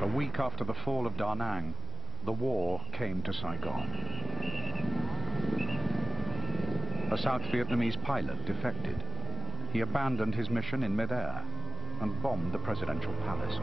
A week after the fall of Da Nang, the war came to Saigon. A South Vietnamese pilot defected. He abandoned his mission in midair and bombed the presidential palace.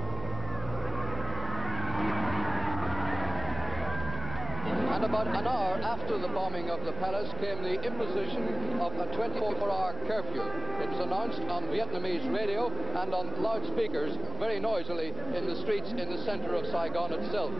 And about an hour after the bombing of the palace came the imposition of a 24-hour curfew. It was announced on Vietnamese radio and on loudspeakers very noisily in the streets in the center of Saigon itself.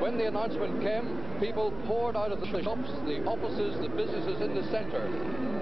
When the announcement came, people poured out of the shops, the offices, the businesses in the center,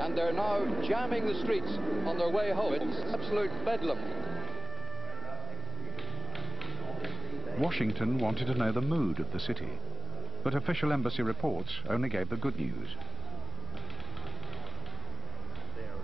and they're now jamming the streets on their way home. It's absolute bedlam. Washington wanted to know the mood of the city, but official embassy reports only gave the good news.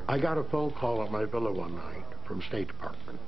I got a phone call at my villa one night from State Department.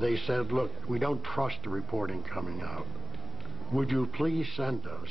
They said, look, we don't trust the reporting coming out. Would you please send us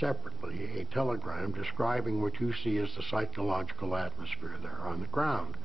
separately a telegram describing what you see as the psychological atmosphere there on the ground,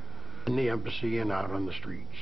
in the embassy and out on the streets?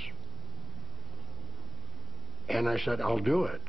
And I said, I'll do it.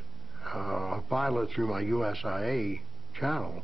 Uh, file it through my USIA channel.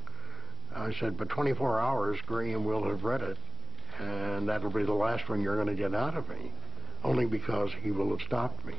I said, but 24 hours, Graham will have read it, and that'll be the last one you're going to get out of me, only because he will have stopped me.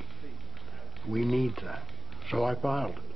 We need that. So I filed it.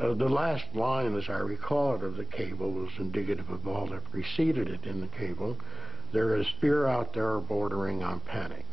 Uh, the last line, as I recall it, of the cable was indicative of all that preceded it in the cable. There is fear out there bordering on panic.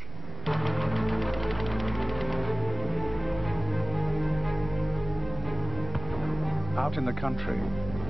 Out in the country,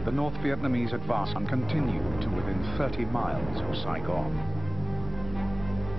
the North Vietnamese advance continued to within 30 miles of Saigon.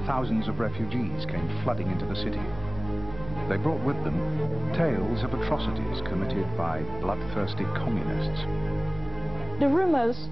Thousands of refugees came flooding into the city. They brought with them tales of atrocities committed by bloodthirsty communists. The rumors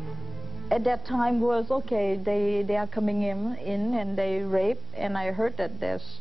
at that time was, okay, they, they are coming in, in and they rape, and I heard that there's,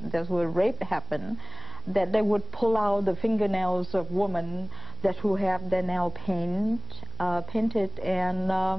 there's will rape happen, that they would pull out the fingernails of women that who have their nail paint, uh, painted, and, uh,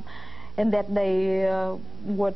and that they uh, would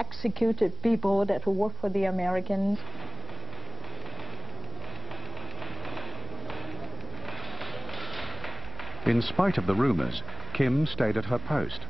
executed people that who work for the Americans. In spite of the rumors, Kim stayed at her post.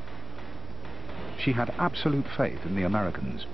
She had absolute faith in the Americans.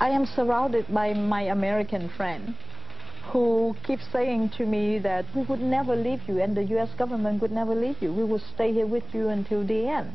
I am surrounded by my American friend who keeps saying to me that we would never leave you and the U.S. government would never leave you. We will stay here with you until the end.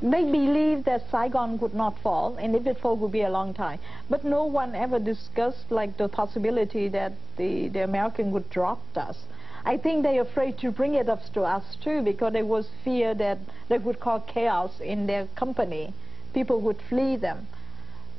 They believe that Saigon would not fall, and if it fall, would be a long time. But no one ever discussed like the possibility that the, the American would drop us. I think they're afraid to bring it up to us too because there was fear that they would cause chaos in their company. People would flee them.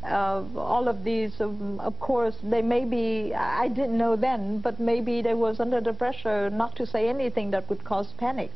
Uh, all of these, um, of course, they may be, I didn't know then, but maybe they was under the pressure not to say anything that would cause panic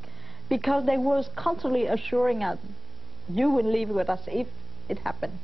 because they was constantly assuring us, you will leave with us if it happened.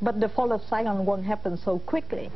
But the fall of Saigon won't happen so quickly.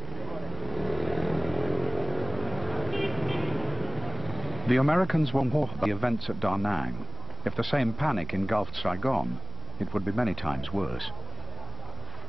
The Americans were more the events at Da Nang. If the same panic engulfed Saigon, it would be many times worse.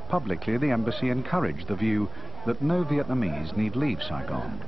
Publicly, the embassy encouraged the view that no Vietnamese need leave Saigon.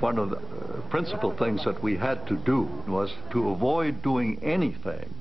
One of the uh, principal things that we had to do was to avoid doing anything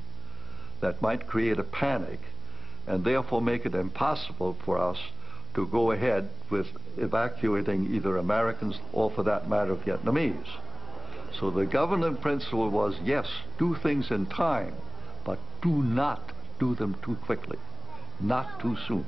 that might create a panic and therefore make it impossible for us to go ahead with evacuating either Americans or, for that matter, Vietnamese. So the governing principle was, yes, do things in time, but do not do them too quickly, not too soon.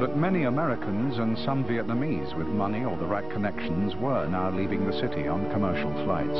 But many Americans and some Vietnamese with money or the right connections were now leaving the city on commercial flights.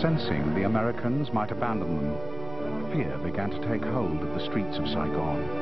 Sensing the Americans might abandon them, fear began to take hold of the streets of Saigon.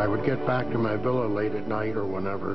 I would get back to my villa late at night or whenever,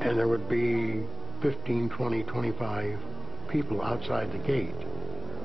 and there would be 15, 20, 25 people outside the gate.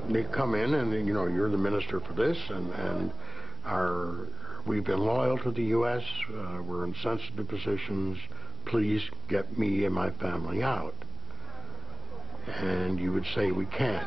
They come in and, you know, you're the minister for this and, and our, we've been loyal to the U.S., uh, we're in sensitive positions, please get me and my family out. And you would say, we can't.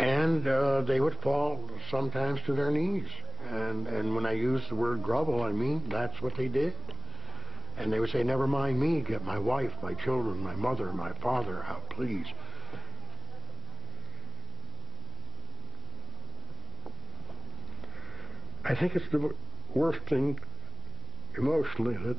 And uh, they would fall sometimes to their knees. And, and when I use the word grovel, I mean that's what they did. And they would say, never mind me, get my wife, my children, my mother, my father out, please. I think it's the worst thing emotionally that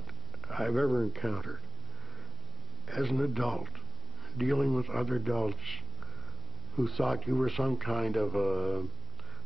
I've ever encountered. As an adult, dealing with other adults who thought you were some kind of a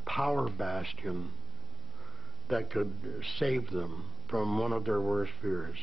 power bastion that could save them from one of their worst fears.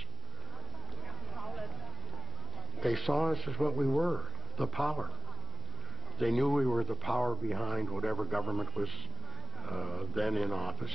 They saw us as what we were, the power. They knew we were the power behind whatever government was uh, then in office,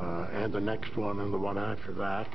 uh, and the next one and the one after that.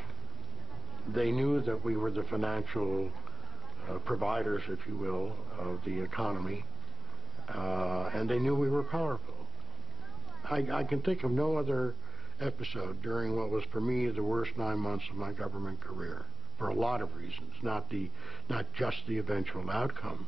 They knew that we were the financial uh, providers, if you will, of the economy, uh, and they knew we were powerful. I, I can think of no other episode during what was for me the worst nine months of my government career for a lot of reasons, not the not just the eventual outcome.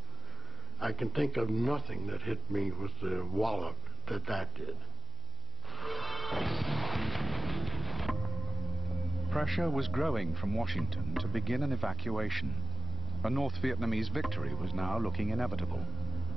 I can think of nothing that hit me with the wallop that that did. Pressure was growing from Washington to begin an evacuation. A North Vietnamese victory was now looking inevitable,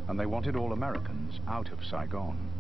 and they wanted all Americans out of Saigon.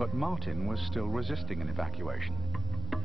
But Martin was still resisting an evacuation.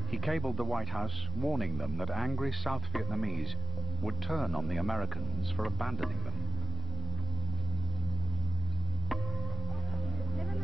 He cabled the White House warning them that angry South Vietnamese would turn on the Americans for abandoning them.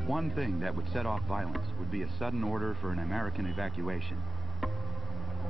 One thing that would set off violence would be a sudden order for an American evacuation.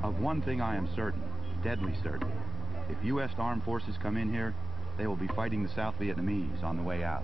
Of one thing I am certain, deadly certain. If U.S. armed forces come in here, they will be fighting the South Vietnamese on the way out.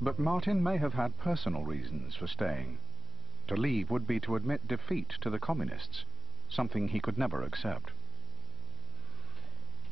But Martin may have had personal reasons for staying. To leave would be to admit defeat to the communists, something he could never accept.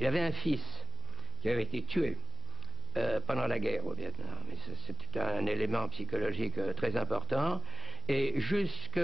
Il avait un fils qui avait été tué euh, pendant la guerre au Vietnam. C'est un élément psychologique euh, très important. Et jusque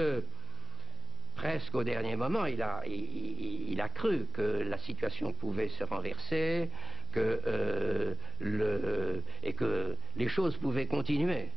presque au dernier moment, il a, il, il a cru que la situation pouvait se renverser, que, euh, le, que les choses pouvaient continuer.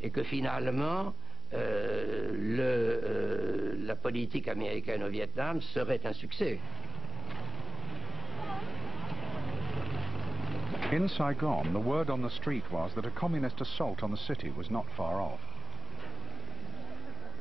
Et que finalement, euh, le, euh, la politique américaine au Vietnam serait un succès. In Saigon, the word on the street was that a communist assault on the city was not far off.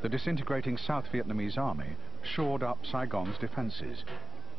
The disintegrating South Vietnamese army shored up Saigon's defenses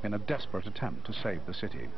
in a desperate attempt to save the city.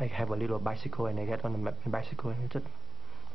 I have a little bicycle and I get on the bicycle and just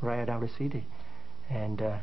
ride around the city and uh,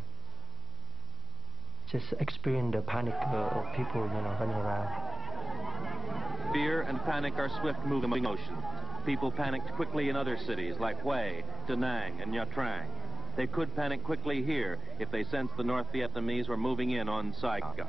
just experience the panic uh, of people, you know, running around. Fear and panic are swift-moving emotions. People panicked quickly in other cities like Hue, Da Nang, and Nha Trang. They could panic quickly here if they sensed the North Vietnamese were moving in on Saigon.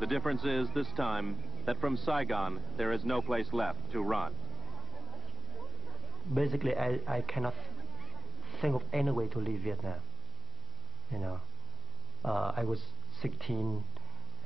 The difference is, this time, that from Saigon, there is no place left to run. Basically, I, I cannot think of any way to leave Vietnam. You know, uh, I was 16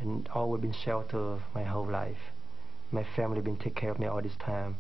and always been sheltered my whole life. My family been take care of me all this time.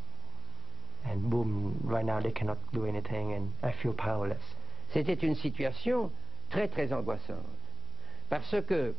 And boom, right now they cannot do anything and I feel powerless. C'était une situation très très angoissante. Parce que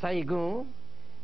Saigon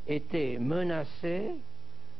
était menacé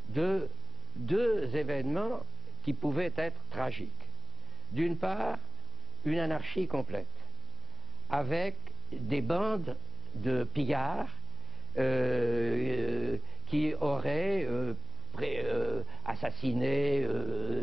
de deux événements qui pouvaient être tragiques. D'une part, une anarchie complète, avec des bandes de pillards euh, euh, qui auraient euh, pré, assassiné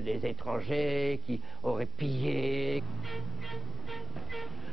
les étrangers, qui auraient pillé.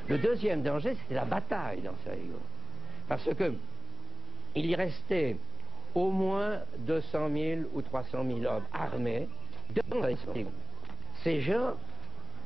Le deuxième danger, c'était la bataille dans Saigon. Parce que il y restait au moins 200 000 ou 300 000 hommes armés Saigon. Ces gens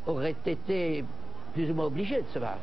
auraient été plus ou moins obligés de se battre.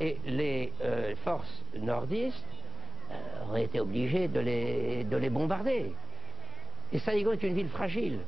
Et les euh, forces nordistes euh, aurait été obligé de les, de les bombarder. Et Saigon est une ville fragile.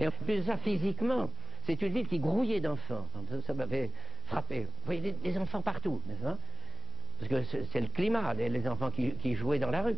Et en plus ça, physiquement, c'est une ville qui grouillait d'enfants. Ça, m'avait frappé. Vous voyez des, enfants partout, n'est-ce Parce que c'est le climat, les, enfants qui, qui, jouaient dans la rue.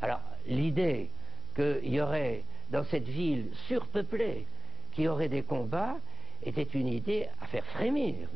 Alors, l'idée qu'il y aurait dans cette ville surpeuplée, qu'il y aurait des combats, était une idée à faire frémir.